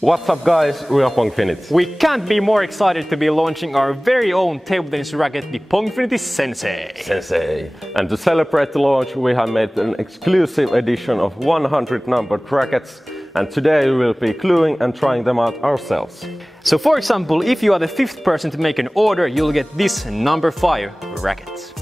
What's up guys, we are Pongfinity. We can't be more excited to be launching our very own table tennis racket, the Pongfinity Sensei. Sensei. And to celebrate the launch, we have made an exclusive edition of 100 numbered rackets. And today we will be gluing and trying them out ourselves. So for example, if you are the fifth person to make an order, you'll get this number five racket.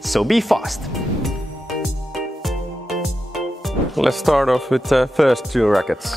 So be fast. Let's start off with the first two rackets.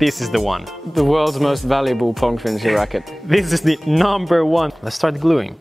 This is the one. The world's most valuable pong Pongfinity racket. This is the number one. Let's start gluing.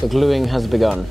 The gluing has begun.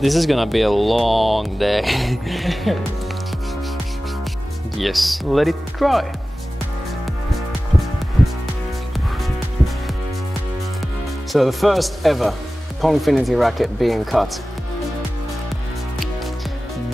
This is gonna be a long day. yes, let it dry. So the first ever Pongfinity racket being cut.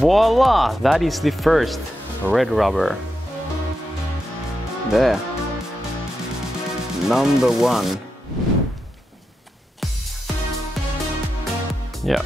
Voila! That is the first red rubber. There. Number one. Yeah.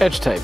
Edge tape.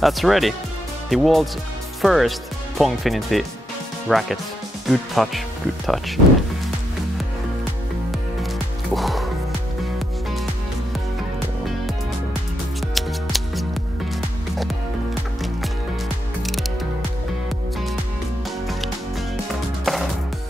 That's ready. The world's first Pongfinity racket. Good touch, good touch.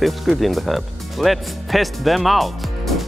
Feels good in the hand. Let's test them out.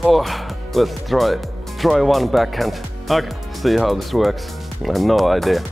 Oh, let's try, try one backhand. Okay. See how this works. I have no idea.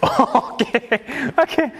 okay, okay.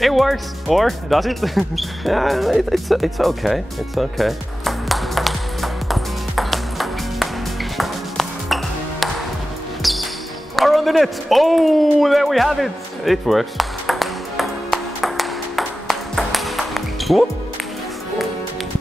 It works, or does it? Yeah, it, it's, it's okay. It's okay. Around the net. Oh, there we have it. It works. Whoop.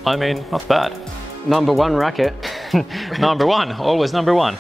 I mean, not bad. Number one racket. number one, always number one.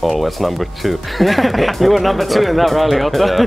Always number two. You were number two in that rally, Otto.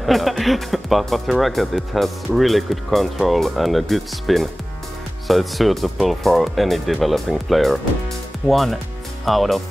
But, but the racket, it has really good control and a good spin. So it's suitable for any developing player. One out of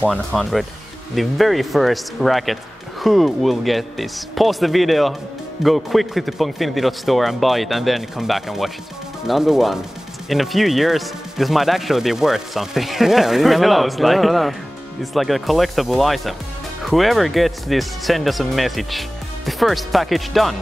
100. The very first racket. Who will get this? Pause the video, go quickly to pongfinity.store and buy it, and then come back and watch it. Number one. In a few years, this might actually be worth something. Yeah, Who knows? Like, know. It's like a collectible item. Whoever gets this, send us a message. The first package done.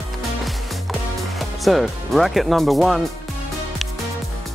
So, racket number one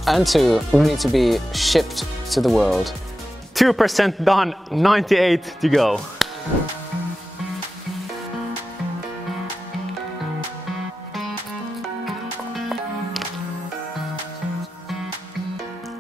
and two need to be shipped to the world. 2% done, 98 to go.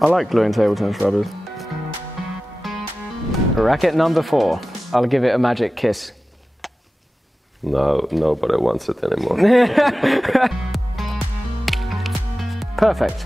I like gluing table tennis rubbers. Racket number four. I'll give it a magic kiss. No, nobody wants it anymore. Perfect.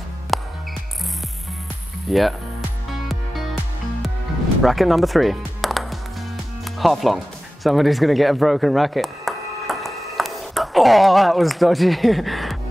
Yeah. Racket number three. Half long. Somebody's gonna get a broken racket. Oh, that was dodgy.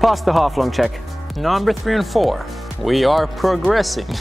Pass the half long check. Number three and four. We are progressing.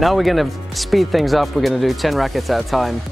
Now we're gonna speed things up. We're gonna do 10 rackets at a time.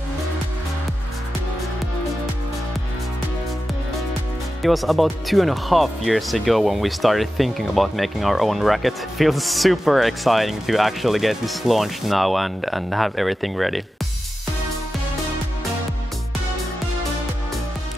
It was about two and a half years ago when we started thinking about making our own racket. Feels super exciting to actually get this launched now and, and have everything ready.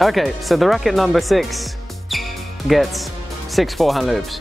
Okay, so the racket number six gets six forehand loops.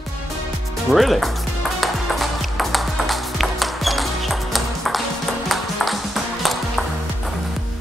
Really?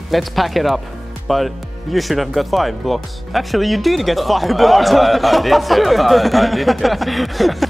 Let's pack it up. But you should have got five blocks. Actually, you did get oh, five blocks. I, I did get, I, I did get.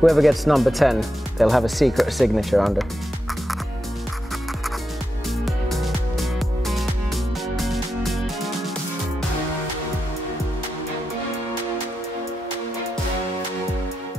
Whoever gets number 10, they'll have a secret signature under.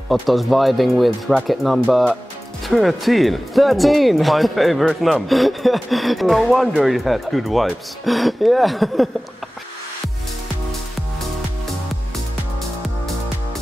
Otto's vibing with racket number 13. 13. My favorite number. no wonder you had good vibes. Yeah.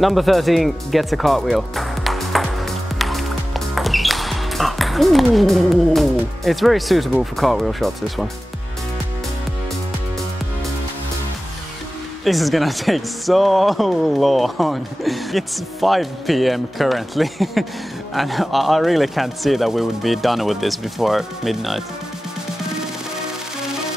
Number 13 gets a cartwheel. Ooh. It's very suitable for cartwheel shots, this one. This is gonna take so long. It's 5 p.m. currently, and I I really can't see that we would be done with this before midnight.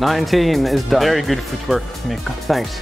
Nineteen is done. Very good footwork, Miikka. Thanks.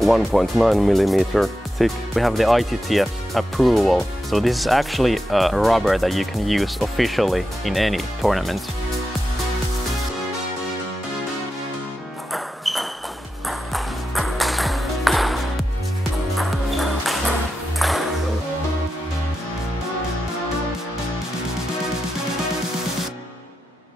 One point nine millimeter thick. We have the ITTF approval. So this is actually a rubber that you can use officially in any tournament.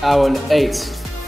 Hour and eight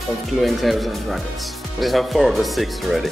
of gluing tables and rackets. We have four of the six ready.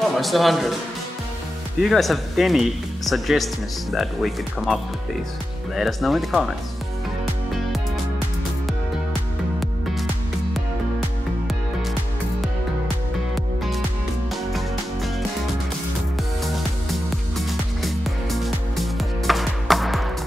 Almost a hundred. Do you guys have any suggestions that we could come up with these? Let us know in the comments.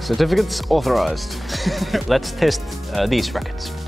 Certificates authorized. Let's test uh, these rackets.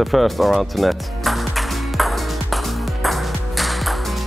The first around the net.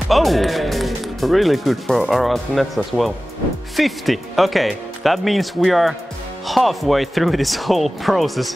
Oh, Really good for around the nets as well. 50. Okay, that means we are halfway through this whole process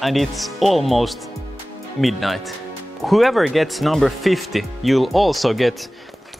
and it's almost midnight. Whoever gets number 50, you'll also get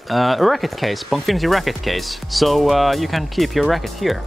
uh, a racket case, Pongfinity racket case. So uh, you can keep your racket here.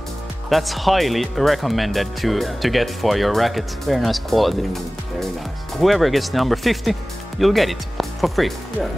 That's highly recommended to, oh, to get for your racket. Very nice quality. Mm, very nice. Whoever gets number 50, you'll get it for free. Yeah.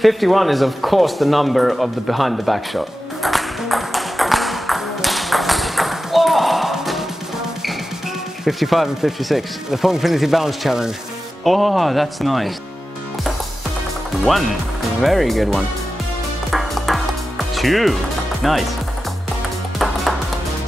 Fifty-one is of course the number of the behind the back shot. Fifty-five and fifty-six. The Pongfinity Bounce Challenge. Oh, that's nice. One, Very good one. Two, nice.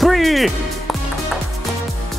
Three!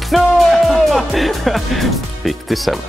No! 57.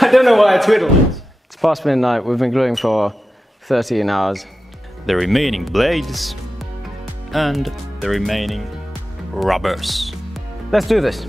I don't know why I twiddled. It's past midnight. We've been gluing for 13 hours. The remaining blades and the remaining rubbers. Let's do this.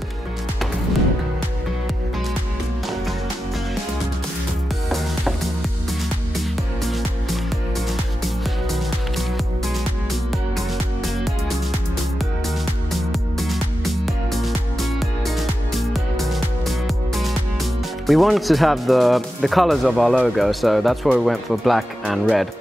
We wanted to have the, the colors of our logo, so that's why we went for black and red.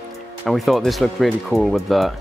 And we thought this looked really cool with the,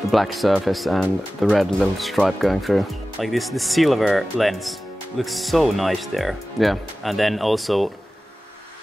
the black surface and the red little stripe going through. Like this, the silver lens looks so nice there. Yeah. And then also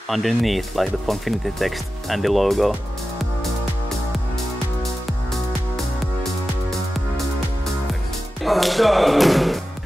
underneath, like the Pongfinity text and the logo.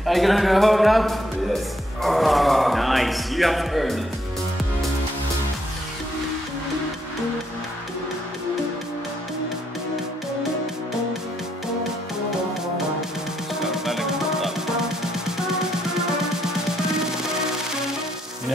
Are you gonna go home now? Yes. Ah. Nice, you have earned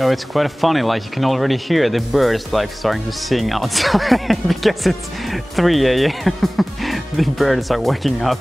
it. It's quite funny, like you can already hear the birds like starting to sing outside because it's 3 a.m. the birds are waking up.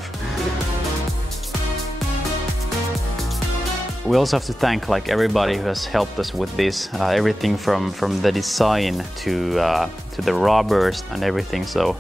we also have to thank like everybody who has helped us with this, uh, everything from from the design to uh, to the rubbers and everything. So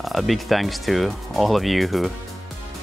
uh, a big thanks to all of you who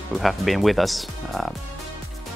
who have been with us uh,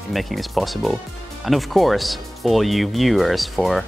in making this possible, and of course all you viewers for.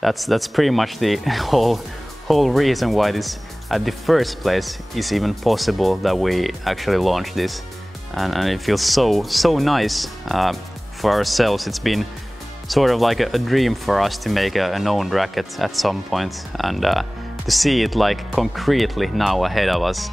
That's that's pretty much the whole whole reason why this at the first place is even possible that we actually launched this. And, and it feels so so nice uh, for ourselves. It's been sort of like a, a dream for us to make a, a known racket at some point. And uh, to see it like concretely now ahead of us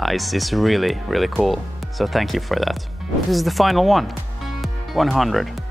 uh, is, is really really cool. So thank you for that. This is the final one. 100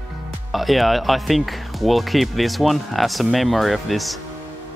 uh, yeah I think we'll keep this one as a memory of this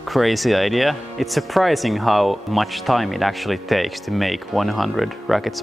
crazy idea. It's surprising how much time it actually takes to make 100 rackets.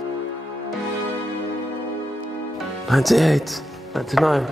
98, 99,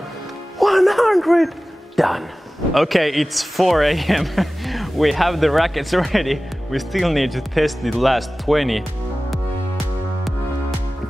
100, done. Okay, it's 4 a.m. we have the rackets ready. We still need to test the last 20.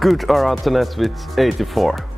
Good are Antoinette with 84.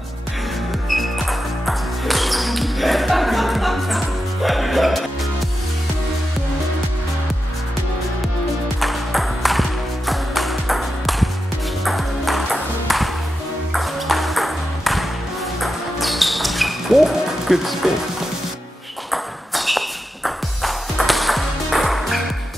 Good spin.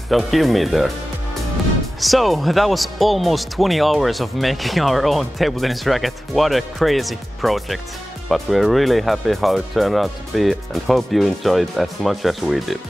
Don't give me there. So that was almost 20 hours of making our own table tennis racket. What a crazy project. But we're really happy how it turned out to be and hope you enjoy it as much as we do.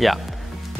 Yeah,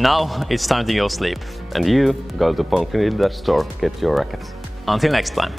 now it's time to go sleep. And you go to Pongfinity store, get your rackets. Until next time.